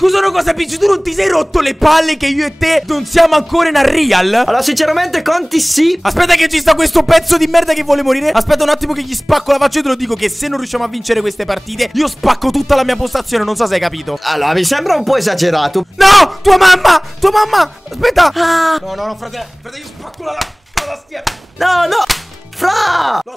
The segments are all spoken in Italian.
Scusa una cosa, Picci, tu non ti sei rotto le palle che io e te non siamo ancora in Unreal? Allora, sinceramente, Conti sì. Aspetta che ci sta questo pezzo di merda che vuole morire Aspetta un attimo che gli spacco la faccia e te lo dico che se non riusciamo a vincere queste partite Io spacco tutta la mia postazione, non so se hai capito Allora, mi sembra un po' esagerato. No, tua mamma, tua mamma Aspetta No, no, no, fratello, fratello, io spacco la, la tastiera No, no. Fra! L'ho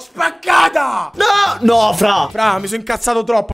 spaccata No! No, Fra! Fra, mi sono incazzato troppo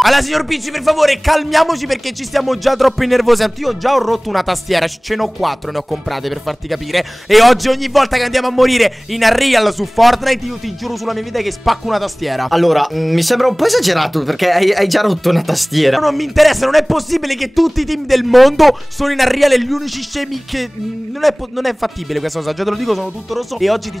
allora signor Picci per favore calmiamoci perché ci stiamo già troppo innervosendo Io già ho rotto una tastiera Ce ne ho quattro ne ho comprate per farti capire. E oggi ogni volta che andiamo a morire in Unreal su Fortnite Io ti giuro sulla mia vita che spacco una tastiera. Allora, mm, mi sembra un po' esagerato perché hai, hai già rotto una tastiera. No, non mi interessa, non è possibile che tutti i team del mondo sono in Unreal e gli unici scemi che... mm, Non è, non è fattibile questa cosa, già te lo dico, sono tutto rosso. E oggi ti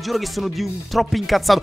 giuro che sono di un troppo incazzato.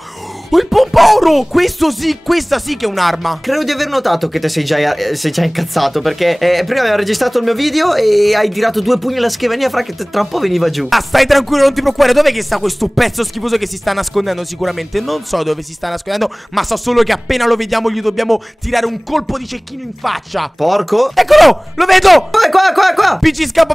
Oh, il pomporo! Questo sì, questa sì che è un'arma. Credo di aver notato che te sei già, eh, sei già incazzato perché eh, prima avevo registrato il mio video e hai tirato due pugni alla scrivania fra che tra un po' veniva giù. Ah, stai tranquillo, non ti preoccupare. Dov'è che sta questo pezzo schifoso che si sta nascondendo? Sicuramente non so dove si sta nascondendo, ma so solo che appena lo vediamo gli dobbiamo tirare un colpo di cecchino in faccia. Porco. Eccolo! Lo vedo! Qua, qua, qua, qua. PC scappa.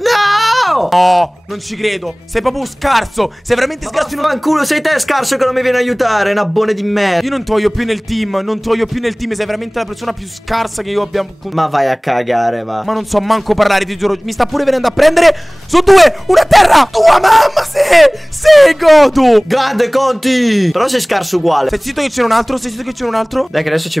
No! Oh, non ci credo. Sei proprio scarso. Sei veramente scarso. in un- Fanculo, sei te scarso che non mi viene a aiutare, nabbone di merda. Io non ti voglio più nel team. Non ti voglio più nel team. Sei veramente la persona più scarsa che io abbia. Ma vai a cagare, va. Ma non so manco parlare, ti giuro. Mi sta pure venendo a prendere. Su due, una a terra. Tua mamma, se! Se, godo! Grande Conti! Però sei scarso uguale. Stai zitto che c'è un altro, stai zitto che c'è un altro. Dai che adesso ci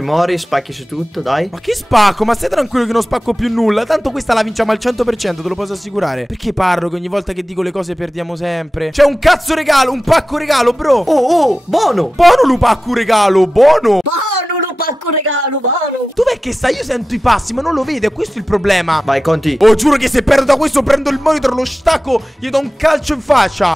muori, spacchi su tutto, dai. Ma che spacco? Ma stai tranquillo che non spacco più nulla. Tanto questa la vinciamo al 100%, te lo posso assicurare. Perché parlo che ogni volta che dico le cose perdiamo sempre? C'è un cazzo regalo, un pacco regalo, bro. Oh, oh, buono! Buono lu pacco regalo, buono. Buono, lo pacco regalo, buono! Dov'è che sta? Io sento i passi, ma non lo vedo, questo è il problema. Vai, Conti. Oh, giuro che se perdo da questo prendo il monitor, lo stacco, gli do un calcio in faccia.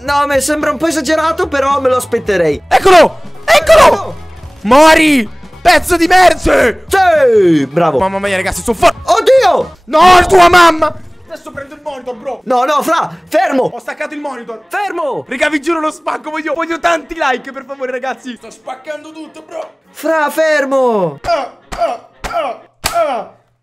No, mi sembra un po' esagerato, però me lo aspetterei. Eccolo! Eccolo! Mori! Pezzo di merce! Sì, bravo. Mamma mia, ragazzi, sono forte. Oddio! No, tua mamma! Adesso prendo il monitor, bro. No, no, Fra, fermo! Ho staccato il monitor. Fermo! Raga, vi giuro lo spacco, voglio, voglio tanti like, per favore, ragazzi. Sto spaccando tutto, bro. Fra, fermo! Ah, ah, ah, ah.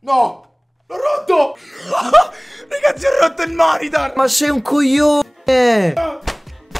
No, l'ho rotto. ragazzi, ho rotto il monitor. Ma sei un coglione!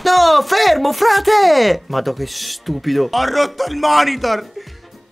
No, fermo, frate! Madò, che stupido. Ho rotto il monitor.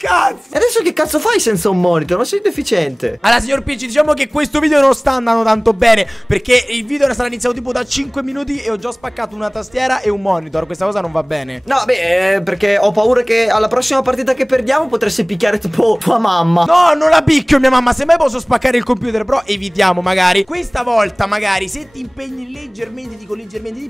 Cazzo. E adesso che cazzo fai senza un monitor? Ma sei deficiente. Allora, signor Picci, diciamo che questo video non sta andando tanto bene Perché il video sarà iniziato tipo da 5 minuti E ho già spaccato una tastiera e un monitor Questa cosa non va bene No, beh, eh, perché ho paura che alla prossima partita che perdiamo potresti picchiare tipo tua mamma. No, non la picchio mia mamma Se mai posso spaccare il computer Però evitiamo magari Questa volta magari Se ti impegni leggermente Dico leggermente di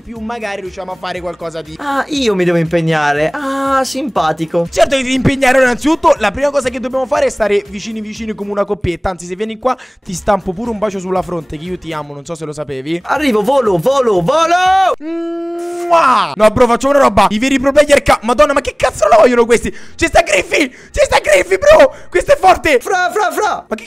più Magari riusciamo a fare qualcosa di Ah, io mi devo impegnare. Ah, simpatico. Certo che ti devi impegnare innanzitutto La prima cosa che dobbiamo fare è stare vicini vicini come una coppietta. Anzi se vieni qua ti stampo pure un bacio sulla fronte Che io ti amo, non so se lo sapevi. Arrivo, volo, volo, volo! Mua! No bro facciamo una roba I veri pro player ca Madonna ma che cazzo lo vogliono questi Ci sta Griffy Ci sta Griffy bro Questo è forte Fra, fra, fra! Ma che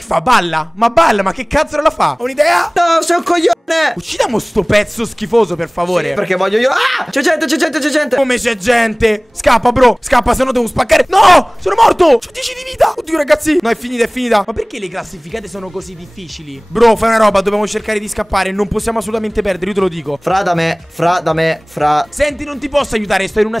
fa? Balla Ma balla ma che cazzo la fa? Ho un'idea? No, sei un coglione! Uccidiamo sto pezzo schifoso per favore Perché voglio io. Ah! C'è gente, c'è gente, c'è gente! Come c'è gente Scappa bro Scappa se no devo spaccare No Sono morto Ho 10 di vita Oddio ragazzi No è finita è finita Ma perché le classificate sono così difficili? Bro fai una roba Dobbiamo cercare di scappare Non possiamo assolutamente perdere Io te lo dico Fra da me, fra da me, fra. Senti non ti posso aiutare Sto in una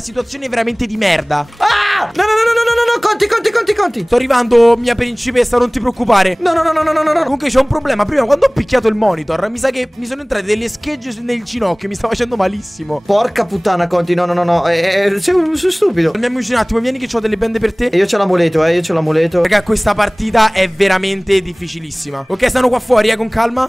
situazione veramente di merda Ah! No, no, no, no, no, no, no, conti, conti, conti, conti! Sto arrivando mia principessa Non ti preoccupare No, no, no, no, no, no, no, no. Comunque c'è un problema Prima quando ho picchiato il monitor Mi sa che mi sono entrate delle schegge nel ginocchio Mi sta facendo malissimo Porca puttana, Conti, no, no, no, no. Eh, eh, sei, stupido. Fermiamoci un attimo Vieni che ho delle bende per te E io c'ho l'amuleto, eh, io c'ho l'amuleto. Raga, questa partita è veramente difficilissima. Ok, stanno qua fuori, eh, con calma.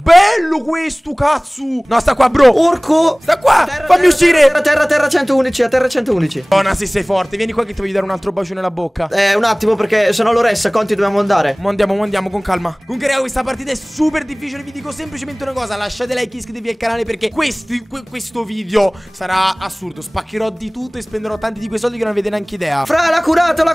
Bello questo, cazzo. No, sta qua, bro. Orco! Sta qua. Terra, Fammi terra, uscire. Terra, terra, terra 111, a terra 111. Donna, se sei forte, vieni qua che ti voglio dare un altro bacio nella bocca. Eh, un attimo perché se no lo resta, Conti, dobbiamo andare. Mo andiamo, mo andiamo con calma. Comunque, raga, questa partita è super difficile. Vi dico semplicemente una cosa: lasciate like, iscrivetevi al canale perché questi, que- questo video sarà assurdo. Spaccherò di tutto e spenderò tanti di quei soldi che non avete neanche idea. Fra, l'ha curato, l'ha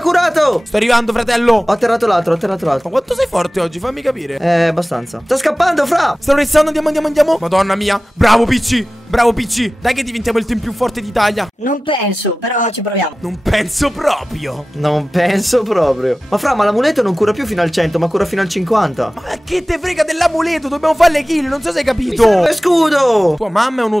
curato! Sto arrivando, fratello. Ho atterrato l'altro, ho atterrato l'altro. Ma quanto sei forte oggi? Fammi capire. Eh, abbastanza. Sta scappando, Fra! Stanno restando, andiamo, andiamo, andiamo. Madonna mia. Bravo, PC. Bravo PC, dai che diventiamo il team più forte d'Italia. Non penso, però ci proviamo. Non penso proprio. Non penso proprio. Ma fra, ma l'amuleto non cura più fino al 100, ma cura fino al 50. Ma che te frega dell'amuleto? Dobbiamo fare le kill, non so se hai Mi capito. serve scudo! Tua mamma è uno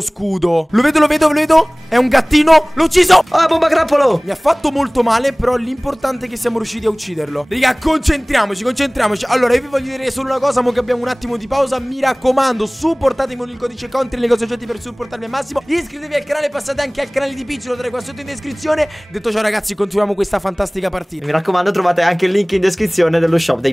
scudo. Lo vedo, lo vedo, lo vedo. È un gattino. L'ho ucciso. Ah, bomba grappolo! Mi ha fatto molto male, però l'importante è che siamo riusciti a ucciderlo. Raga, concentriamoci, concentriamoci. Allora, io vi voglio dire solo una cosa, mo che abbiamo un attimo di pausa. Mi raccomando, supportatemi con il codice country, le cose oggetti per supportarmi al massimo. Iscrivetevi al canale, passate anche al canale di Peach, lo trovate qua sotto in descrizione. Detto ciò, ragazzi, continuiamo questa fantastica partita. Mi raccomando, trovate anche il link in descrizione dello shop dei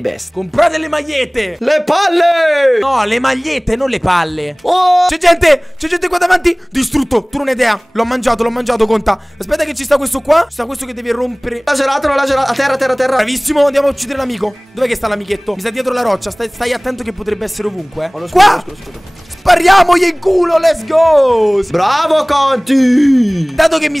best. Comprate le magliette. Le palle! No, le magliette, non le palle. Oh! C'è gente, c'è gente qua davanti. Distrutto, tu non hai idea. L'ho mangiato, l'ho mangiato, conta. Aspetta che ci sta questo qua. Ci sta questo che deve rompere. Lacerato, lacerato, a terra, a terra, a terra. Bravissimo, andiamo a uccidere l'amico. Dov'è che sta l'amichetto? Mi sta dietro la roccia. Stai, stai attento che potrebbe essere ovunque. Eh. Ho lo scudo, Qua! lo scudo, lo scudo. Spariamogli in culo, let's go! Bravo, Conti! Dato che mi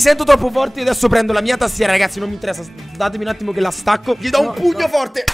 sento troppo forte, adesso prendo la mia tastiera, ragazzi. Non mi interessa. Datemi un attimo che la stacco. Gli do un pugno forte.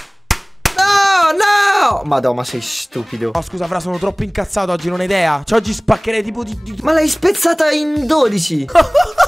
No, no! Madonna, sei stupido. Oh, scusa, Fra, sono troppo incazzato oggi, non hai idea. Cioè, oggi spaccherei tipo di. di... Ma l'hai spezzata in 12.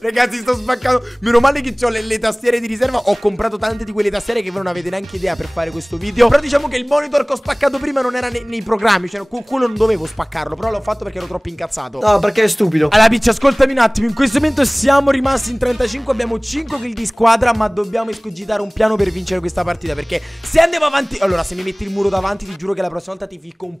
Ragazzi, sto spaccando. Meno male che ho le, le tastiere di riserva. Ho comprato tante di quelle tastiere che voi non avete neanche idea per fare questo video. Però diciamo che il monitor che ho spaccato prima non era nei, nei programmi. Cioè, quello non dovevo spaccarlo. Però l'ho fatto perché ero troppo incazzato. No, perché è stupido. Allora, Picci, ascoltami un attimo. In questo momento siamo rimasti in 35. Abbiamo 5 kill di squadra. Ma dobbiamo escogitare un piano per vincere questa partita. Perché se andiamo avanti. Allora, se mi metti il muro davanti, ti giuro che la prossima volta ti ficco un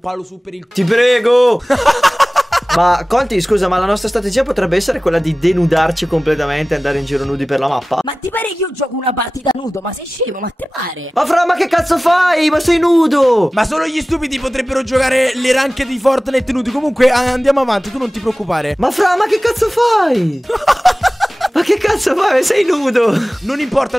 palo su per il Ti prego. Ma Conti, scusa, ma la nostra strategia potrebbe essere quella di denudarci completamente e andare in giro nudi per la mappa? Ma ti pare che io gioco una partita nudo? Ma sei scemo, ma te pare? Ma fra, ma che cazzo fai? Ma sei nudo! Ma solo gli stupidi potrebbero giocare le ranche di Fortnite nudi. Comunque andiamo avanti, tu non ti preoccupare. Ma fra, ma che cazzo fai? ma che cazzo fai? Sei nudo! Non importa,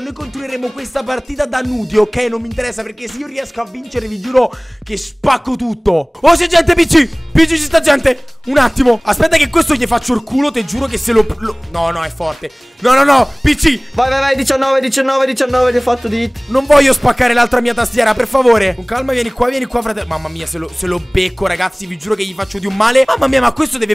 noi continueremo questa partita da nudi, ok? Non mi interessa perché se io riesco a vincere vi giuro che spacco tutto. Oh, c'è gente PC! PC ci sta gente! Un attimo, aspetta che questo gli faccio il culo, te giuro che se lo... lo- No, no, è forte. No, no, no, PC! Vai, vai, vai, 19, 19, 19, gli ho fatto di hit. Non voglio spaccare l'altra mia tastiera, per favore. Con calma, vieni qua, vieni qua, fratello. Mamma mia, se lo, se lo becco, ragazzi, vi giuro che gli faccio di un male. Mamma mia, ma questo deve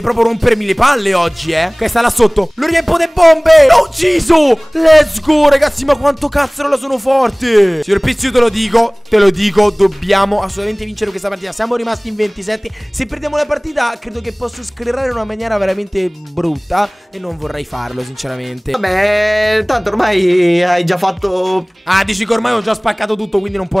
proprio rompermi le palle oggi, eh. Ok, sta là sotto. Lo riempo di bombe. L'ho ucciso. Let's go, ragazzi, ma quanto cazzarola sono forte. Signor Pizzi, io te lo dico, te lo dico, dobbiamo assolutamente vincere questa partita. Siamo rimasti in 27. Se perdiamo la partita, credo che posso sclerare in una maniera veramente brutta. E non vorrei farlo, sinceramente. Vabbè, tanto ormai hai già fatto... Ah, dici che ormai ho già spaccato tutto, quindi non può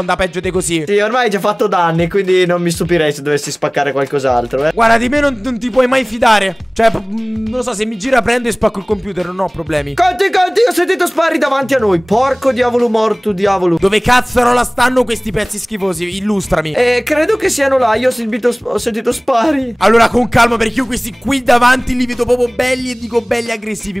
andare peggio di così. Sì, ormai hai già fatto danni, quindi non mi stupirei se dovessi spaccare qualcos'altro, eh. Guarda, di me non, non ti puoi mai fidare. Cioè, mm, non lo so, se mi gira prendo e spacco il computer, non ho problemi. Conti, conti, ho sentito spari davanti a noi. Porco diavolo morto, diavolo. Dove cazzarola stanno questi pezzi schifosi? Illustrami. Eh, credo che siano là. Io ho sentito, ho sentito spari. Allora, con calma, perché io questi qui davanti li vedo proprio belli e dico belli aggressivi.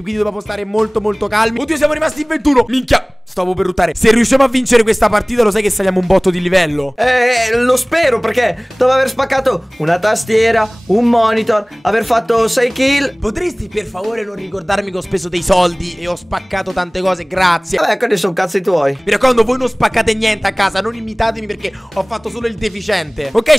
Quindi dobbiamo stare molto, molto calmi. Oddio, siamo rimasti in 21. Minchia, stavo per ruttare. Se riusciamo a vincere questa partita, lo sai che saliamo un botto di livello. Eh, lo spero perché dopo aver spaccato una tastiera, un monitor, aver fatto 6 kill. Potresti per favore non ricordarmi che ho speso dei soldi e ho spaccato tante cose? Grazie. Vabbè, quelli sono cazzi tuoi. Mi raccomando, voi non spaccate niente a casa, non imitatemi perché ho fatto solo il deficiente. Ok,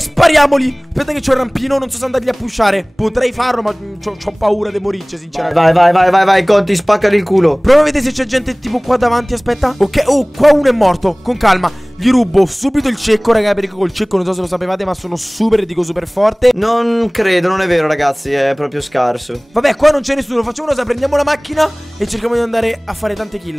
spariamoli. Aspetta che c'ho il rampino, non so se andarli a pushare. Potrei farlo, ma mm, c'ho paura di morirci, sinceramente. vai, vai, vai, vai, vai, Conti, spaccali il culo. Prova a vedere se c'è gente tipo qua davanti, aspetta. Ok, oh, qua uno è morto, con calma. Gli rubo subito il cecco, raga, perché col cecco non so se lo sapevate, ma sono super, dico super forte. Non credo, non è vero, ragazzi, è proprio scarso. Vabbè, qua non c'è nessuno. Facciamo una cosa, prendiamo la macchina e cerchiamo di andare a fare tante kill.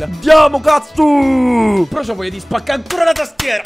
Andiamo, cazzo! Però c'ho voglia di spaccare ancora la tastiera.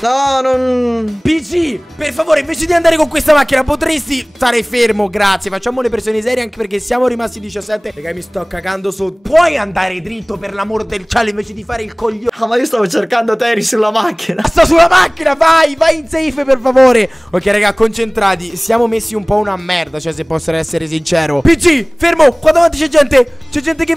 No, non. PC, per favore, invece di andare con questa macchina, potresti stare fermo, grazie. Facciamo le pressioni serie anche perché siamo rimasti 17. Raga, mi sto cagando su. Puoi andare dritto per l'amor del cielo invece di fare il coglione. Ah, ma io stavo cercando te, eri sulla macchina. Sta sulla macchina, vai, vai in safe per favore. Ok, raga, concentrati. Siamo messi un po' una merda, cioè, se posso essere sincero. PC, fermo, qua davanti c'è gente. C'è gente che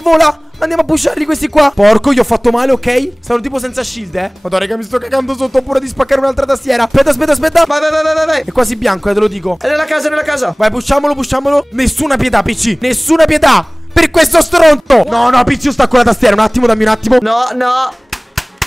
vola. Andiamo a pusharli questi qua. Porco, gli ho fatto male, ok? Stanno tipo senza shield, eh. Madonna, raga, mi sto cagando sotto. Ho paura di spaccare un'altra tastiera. Aspetta, aspetta, aspetta. Vai, vai, vai, vai, vai. È quasi bianco, eh, te lo dico. È nella casa, è nella casa. Vai, pusciamolo, pusciamolo. Nessuna pietà, PC. Nessuna pietà. Per questo stronzo. No, no, PC, io stacco la tastiera. Un attimo, dammi un attimo. No, no.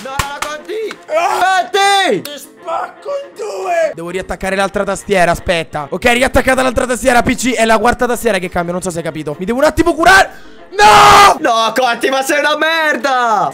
No, no, no, Conti. Conti. spacco in due Devo riattaccare l'altra tastiera, aspetta Ok, riattaccata l'altra tastiera, PC È la quarta tastiera che cambia, non so se hai capito Mi devo un attimo curare No! No, Conti, ma sei una merda!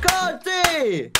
Conti!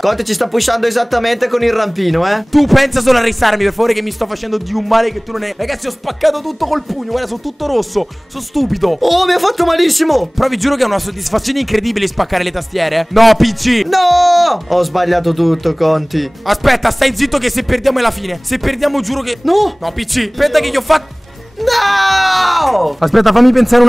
Conte ci sta pushando esattamente con il rampino, eh. Tu pensa solo a restarmi, per favore, che mi sto facendo di un male che tu non è. Ragazzi, ho spaccato tutto col pugno. Guarda, sono tutto rosso. Sono stupido. Oh, mi ha fatto malissimo. Però vi giuro che è una soddisfazione incredibile spaccare le tastiere. Eh. No, PC. No! Ho sbagliato tutto, Conti. Aspetta, stai zitto che se perdiamo è la fine. Se perdiamo, giuro che. No! No, PC. Aspetta, che gli ho fatto. No! Aspetta, fammi pensare un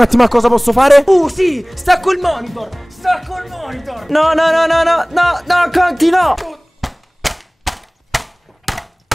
attimo a cosa posso fare. Uh, sì, stacco il monitor. Stacco il monitor. No, no, no, no, no, no, no, Conti, no!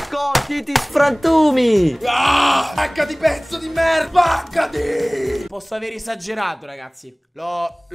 Conti, ti sfrantumi! Ah, spaccati pezzo di merda. Spaccati. Posso aver esagerato, ragazzi. L'ho...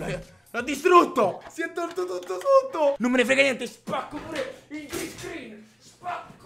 L'ho distrutto! Si è tolto tutto tutto! Non me ne frega niente, spacco pure il green screen! Spacco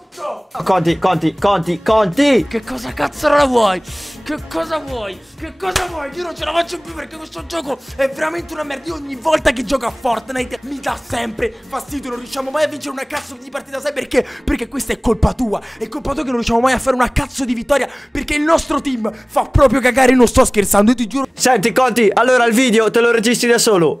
tutto! Conti, Conti, Conti, Conti! Che cosa cazzarola vuoi? Che cosa vuoi? Che cosa vuoi? Io non ce la faccio più perché questo gioco è veramente una merda. Io ogni volta che gioco a Fortnite mi dà sempre fastidio. Non riusciamo mai a vincere una cazzo di partita. Sai perché? Perché questa è colpa tua. È colpa tua che non riusciamo mai a fare una cazzo di vittoria. Perché il nostro team fa proprio cagare. Non sto scherzando, io ti giuro. Senti, Conti, allora il video te lo registri da solo.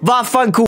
Vaffanculo.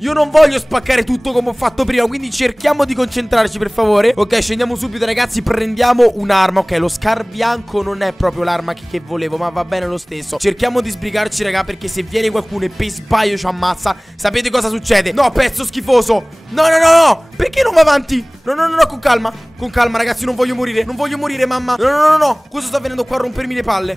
Io non voglio spaccare tutto come ho fatto prima Quindi cerchiamo di concentrarci per favore. Ok scendiamo subito ragazzi. Prendiamo un'arma. Ok lo scar bianco non è proprio l'arma che, che, volevo Ma va bene lo stesso. Cerchiamo di sbrigarci raga Perché se viene qualcuno e per sbaglio ci ammazza Sapete cosa succede? No pezzo schifoso. No no no no. Perché non va avanti? No no no no con calma. Con calma ragazzi non voglio morire. Non voglio morire mamma. No no no no. Questo sta venendo qua a rompermi le palle.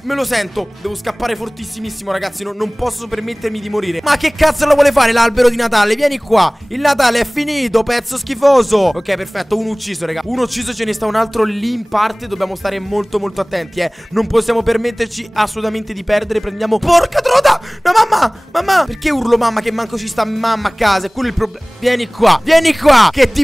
Me lo sento. Devo scappare fortissimissimo ragazzi. No, Non posso permettermi di morire. Ma che cazzo la vuole fare l'albero di? Natale, vieni qua. Il Natale è finito, pezzo schifoso. Ok, perfetto, uno ucciso, raga. Uno ucciso, ce ne sta un altro lì in parte. Dobbiamo stare molto, molto attenti, eh. Non possiamo permetterci assolutamente di perdere. Prendiamo... Porca trota! No, mamma! Mamma! Perché urlo mamma che manco ci sta mamma a casa? È quello il problema Vieni qua, vieni qua Che ti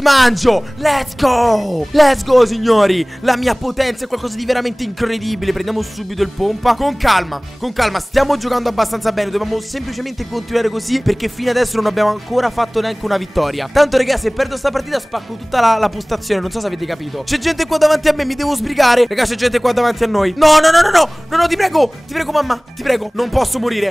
mangio. Let's go Let's go, signori. La mia potenza è qualcosa di veramente incredibile. Prendiamo subito il pompa. Con calma, con calma. Stiamo giocando abbastanza bene. Dobbiamo semplicemente continuare così Perché fino adesso non abbiamo ancora fatto neanche una vittoria. Tanto ragazzi se perdo sta partita spacco tutta la, la postazione. Non so se avete capito. C'è gente qua davanti a me mi devo sbrigare. Ragazzi c'è gente qua davanti a noi. No no no no no. No no ti prego Ti prego mamma Ti prego. Non posso morire.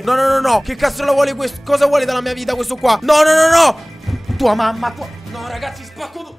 No no no no. Che cazzo la vuole questo Cosa vuole dalla mia vita questo qua No no no no Tua mamma tua No ragazzi spacco tu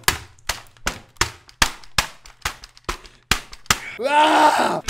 Ah!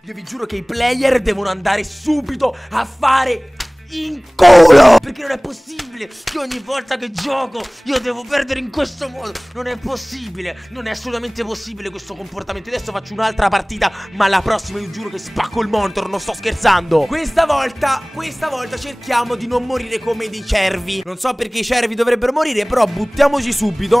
Io vi giuro che i player devono andare subito a fare in culo Perché non è possibile che ogni volta che gioco io devo perdere in questo modo. Non è possibile, non è assolutamente possibile questo comportamento. Adesso faccio un'altra partita ma la prossima io giuro che spacco il monitor, non sto scherzando. Questa volta, questa volta cerchiamo di non morire come dei cervi. Non so perché i cervi dovrebbero morire però buttiamoci subito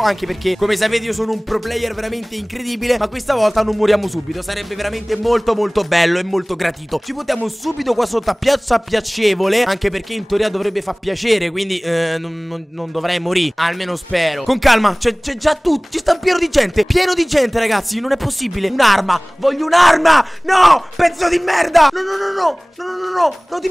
Anche perché come sapete io sono un pro player veramente incredibile Ma questa volta non moriamo subito, sarebbe veramente molto molto bello e molto gratito Ci buttiamo subito qua sotto a piazza piacevole Anche anche perché in teoria dovrebbe far piacere Quindi eh, non, non, non, dovrei morire Almeno spero. Con calma C'è già tutto Ci sta pieno di gente Pieno di gente ragazzi Non è possibile. Un'arma Voglio un'arma! No Pezzo di merda! No no no no No no no no No ti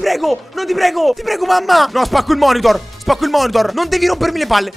prego Non ti prego Ti prego mamma! No spacco il monitor Spacco il monitor Non devi rompermi le palle.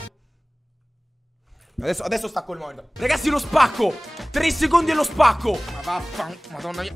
Adesso, adesso stacco il monitor. Ragazzi lo spacco 3 secondi e lo spacco. Ma vaffan Madonna mia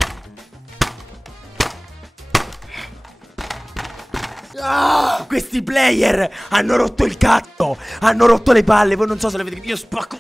Ah, questi player hanno rotto il cazzo Hanno rotto le palle Voi non so se l'avete Io spacco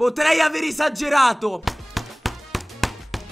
Potrei aver esagerato.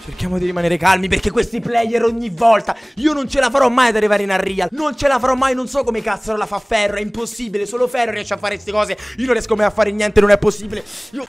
Cerchiamo di rimanere calmi perché questi player ogni volta Io non ce la farò mai ad arrivare in Unreal. Non ce la farò mai, non so come cazzo la fa Ferro È impossibile, solo Ferro riesce a fare queste cose. Io non riesco mai a fare niente, non è possibile. Io...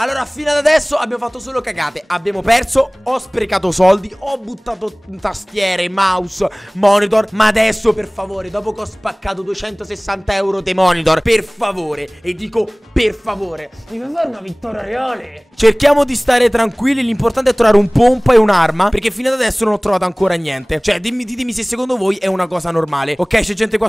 Allora, fino ad adesso abbiamo fatto solo cagate. Abbiamo perso, ho sprecato soldi, ho buttato tastiere, mouse, monitor. Ma adesso, per favore, dopo che ho spaccato 260 euro di monitor, per favore, e dico per favore, mi fai fare una vittoria reale? Cerchiamo di stare tranquilli. L'importante è trovare un pompa e un'arma. Perché fino ad adesso non ho trovato ancora niente. Cioè, dimmi, ditemi se secondo voi è una cosa normale. Ok, c'è gente qua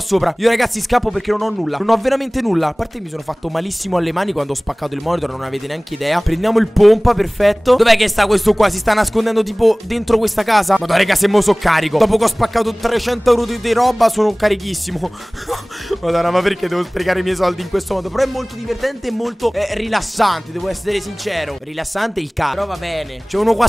sopra. Io, ragazzi, scappo perché non ho nulla. Non ho veramente nulla. A parte mi sono fatto malissimo alle mani quando ho spaccato il monitor. Non avete avete neanche idea Prendiamo il pompa, perfetto. Dov'è che sta questo qua? Si sta nascondendo tipo dentro questa casa? Madonna raga, se mo so carico? Dopo che ho spaccato 300 euro di, di roba sono carichissimo. Madonna, ma perché devo sprecare i miei soldi in questo modo? Però è molto divertente e molto eh, rilassante, devo essere sincero. Rilassante il cazzo. Però va bene. C'è uno qua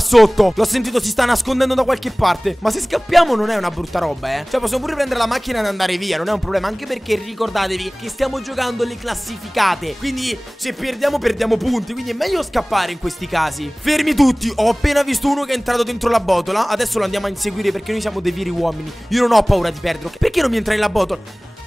sotto. L'ho sentito, si sta nascondendo da qualche parte. Ma se scappiamo non è una brutta roba, eh. Cioè possiamo pure prendere la macchina e andare via Non è un problema. Anche perché ricordatevi che stiamo giocando le classificate. Quindi se perdiamo perdiamo punti. Quindi è meglio scappare in questi casi. Fermi tutti Ho appena visto uno che è entrato dentro la botola. Adesso lo andiamo a inseguire perché noi siamo dei veri uomini. Io non ho paura di perdere okay? Perché non mi entra nella botola?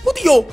Oddio!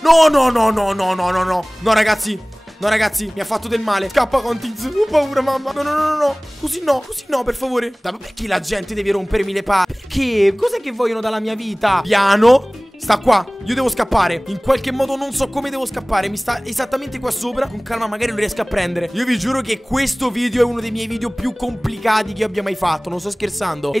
No no no no no no no no. No ragazzi. No ragazzi, mi ha fatto del male. Scappa Contins Ho paura mamma. No no no no Così no Così no per favore. Ma perché la gente deve rompermi le palle? Perché? Cos'è che vogliono dalla mia vita? Piano Sta qua Io devo scappare. In qualche modo non so come devo scappare. Mi sta esattamente qua sopra. Con calma magari lo riesco a prendere. Io vi giuro che questo video è uno dei miei video più complicati che abbia mai fatto. Non sto scherzando. È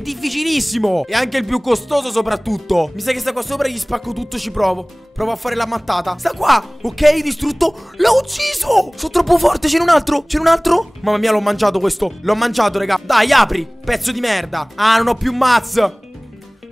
difficilissimo. E anche il più costoso soprattutto. Mi sa che sta qua sopra Gli spacco tutto Ci provo. Provo a fare la mattata. Sta qua Ok distrutto. L'ho ucciso. Sono troppo forte. C'è un altro? C'è un altro? Mamma mia l'ho mangiato questo. L'ho mangiato raga. Dai apri. Pezzo di merda. Ah non ho più mazz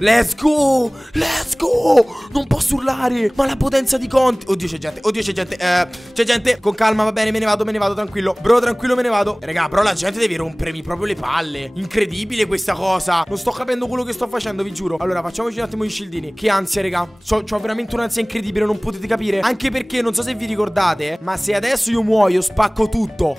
Let's go! Let's go! Non posso urlare Ma la potenza di Conti Oddio c'è gente Oddio c'è gente eh, C'è gente. Con calma va bene Me ne vado Me ne vado tranquillo. Bro tranquillo me ne vado. Raga però la gente deve rompermi proprio le palle. Incredibile questa cosa. Non sto capendo quello che sto facendo Vi giuro. Allora facciamoci un attimo i shieldini Che ansia raga. Ho veramente un'ansia incredibile Non potete capire. Anche perché Non so se vi ricordate Ma se adesso io muoio Spacco tutto.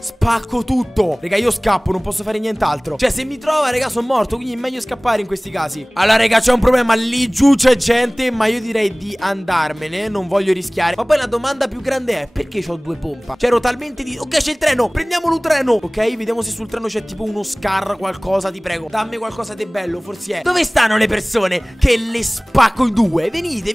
Spacco tutto. Raga io scappo Non posso fare nient'altro. Cioè se mi trova raga sono morto. Quindi è meglio scappare in questi casi. Allora raga c'è un problema Lì giù c'è gente Ma io direi di andarmene Non voglio rischiare. Ma poi la domanda più grande è Perché ho due pompa? C'ero talmente di... Ok c'è il treno Prendiamolo il treno. Ok vediamo se sul treno c'è tipo uno scar Qualcosa ti prego. Dammi qualcosa di bello Forse è. Dove stanno le persone? Che le spacco in due? Venite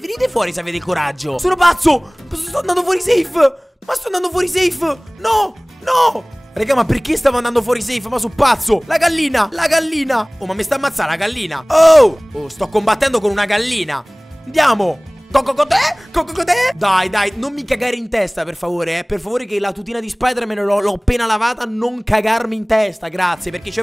venite fuori se avete coraggio. Sono pazzo Sto andando fuori safe. Ma sto andando fuori safe. No No Raga, ma perché stavo andando fuori safe? Ma sono pazzo! La gallina! La gallina! Oh, ma mi sta ammazzando la gallina! Oh! Oh, sto combattendo con una gallina! Andiamo! Cococotè? Cococotè? Dai, dai, non mi cagare in testa, per favore, eh. Per favore che la tutina di Spider-Man l'ho appena lavata, non cagarmi in testa, grazie, perché c'è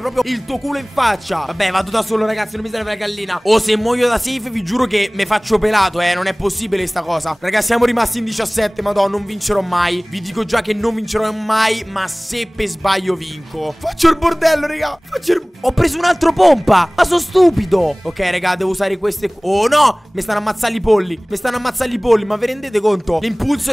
proprio il tuo culo in faccia. Vabbè, vado da solo, ragazzi, non mi serve la gallina. O se muoio da safe, vi giuro che mi faccio pelato, eh. Non è possibile sta cosa. Ragazzi, siamo rimasti in 17, madonna, non vincerò mai. Vi dico già che non vincerò mai, ma se per sbaglio vinco. Faccio il bordello, raga. Faccio il... Ho preso un altro pompa. Ma sono stupido. Ok, raga, devo usare queste... Oh, no! Mi stanno ammazzando i polli. Mi stanno ammazzando i polli, ma vi rendete conto? L'impulso,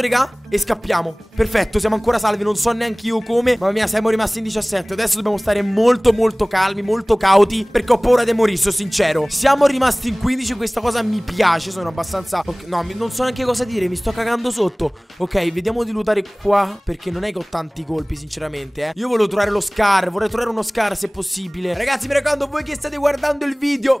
raga, e scappiamo. Perfetto, siamo ancora salvi, non so neanche io come. Mamma mia, siamo rimasti in 17 Adesso dobbiamo stare molto molto calmi, molto cauti Perché ho paura di morire, sono sincero. Siamo rimasti in 15, questa cosa mi piace Sono abbastanza... Okay, no, non so neanche cosa dire, mi sto cagando sotto. Ok, vediamo di lootare qua Perché non è che ho tanti colpi, sinceramente, eh. Io volevo trovare lo scar, vorrei trovare uno scar se possibile. Ragazzi, mi raccomando, voi che state guardando il video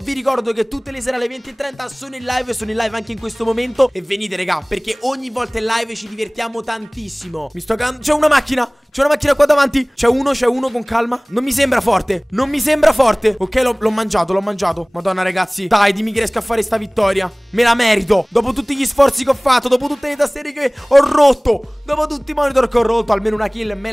Vi ricordo che tutte le sere alle 20.30 sono in live Sono in live anche in questo momento E venite, raga, perché ogni volta in live ci divertiamo tantissimo. Mi sto cagando. C'è una macchina C'è una macchina qua davanti. C'è uno, c'è uno con calma. Non mi sembra forte. Non mi sembra forte. Ok, l'ho mangiato, l'ho mangiato. Madonna, ragazzi. Dai, dimmi che riesco a fare sta vittoria. Me la merito. Dopo tutti gli sforzi che ho fatto Dopo tutte le tastiere che ho rotto Dopo tutti i monitor che ho rotto Almeno una kill me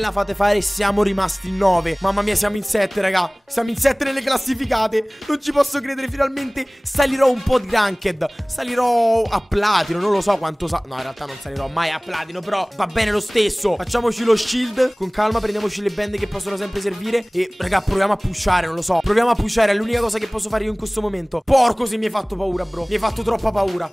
la fate fare. Siamo rimasti in 9 Mamma mia, siamo in 7, raga. Siamo in 7 nelle classificate. Non ci posso credere Finalmente salirò un po' di ranked. Salirò a platino Non lo so quanto sa No, in realtà non salirò mai a platino Però va bene lo stesso. Facciamoci lo shield Con calma prendiamoci le bende che possono sempre servire E raga proviamo a pushare Non lo so. Proviamo a pushare È l'unica cosa che posso fare io in questo momento. Porco se mi hai fatto paura bro. Mi hai fatto troppa paura.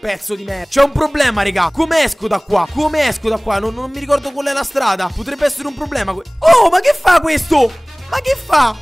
Pezzo di me C'è un problema raga. Come esco da qua? Come esco da qua? Non, non mi ricordo qual è la strada. Potrebbe essere un problema Oh ma che fa questo? Ma che fa?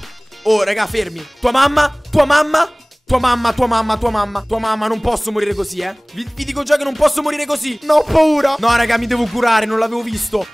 Oh raga fermi. Tua mamma Tua mamma tua mamma, tua mamma, tua mamma. Tua mamma, non posso morire così, eh. Vi, vi, dico già che non posso morire così. No, ho paura. No, raga, mi devo curare, non l'avevo visto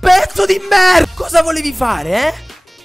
Pezzo di merda. Cosa volevi fare, eh?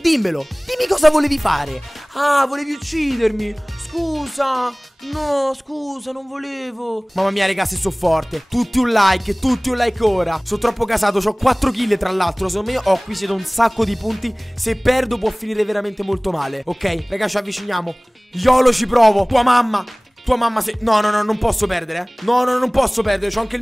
Dimmelo Dimmi cosa volevi fare. Ah, volevi uccidermi. Scusa. No, scusa, non volevo. Mamma mia, raga, se sono forte. Tutti un like, tutti un like ora. Sono troppo casato, ho 4 kill tra l'altro. Secondo me ho acquisito un sacco di punti. Se perdo può finire veramente molto male Ok, raga, ci avviciniamo. Yolo ci provo. Tua mamma Tua mamma se... No, no, no, non posso perdere, eh No, no, non posso perdere C'ho anche il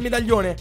medaglione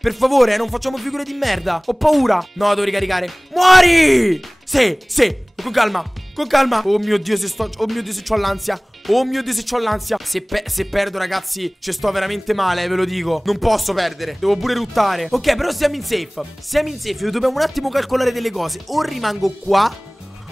Per favore, non facciamo figure di merda. Ho paura. No, devo ricaricare. Muori! Sì, sì. Con calma. Con calma. Oh mio Dio, se sto... Oh mio Dio, se ho l'ansia. Oh mio Dio, se ho l'ansia. Se, pe se perdo, ragazzi, ci sto veramente male, ve lo dico. Non posso perdere. Devo pure ruttare. Ok, però siamo in safe. Siamo in safe. Dobbiamo un attimo calcolare delle cose. O rimango qua,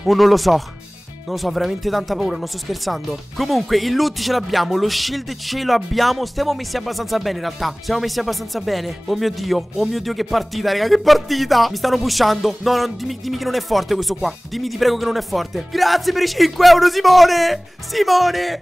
o non lo so. Non lo so, veramente tanta paura, non sto scherzando. Comunque, il loot ce l'abbiamo, lo shield ce lo abbiamo. Stiamo messi abbastanza bene, in realtà. Siamo messi abbastanza bene. Oh mio Dio, oh mio Dio, che partita, raga, che partita. Mi stanno pushando. No, no, dimmi, dimmi che non è forte questo qua. Dimmi, ti prego, che non è forte. Grazie per i 5 euro, Simone. Simone.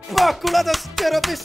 Spacco la tastiera per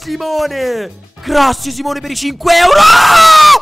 Simone. Grazie Simone per i 5 euro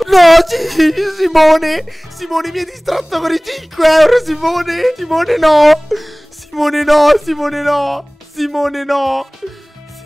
No sì, Simone Simone mi hai distratto per i 5 euro Simone Simone no Simone no, Simone no, Simone no,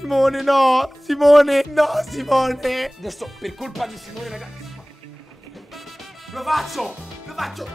Simone no, Simone no, Simone. Adesso per colpa di Simone ragazzi. Lo faccio, lo faccio.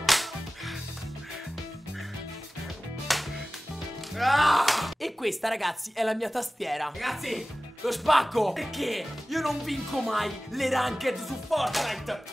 Ah! E questa ragazzi è la mia tastiera Ragazzi lo spacco Perché io non vinco mai le ranked su Fortnite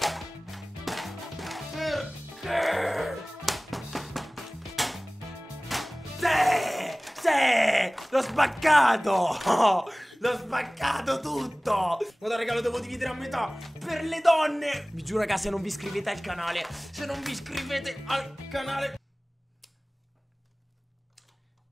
L'ho spaccato! L'ho spaccato tutto! Guarda raga lo devo dividere a metà Per le donne Vi giuro raga se non vi iscrivete al canale Se non vi iscrivete al canale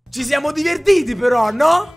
Ci siamo divertiti però no?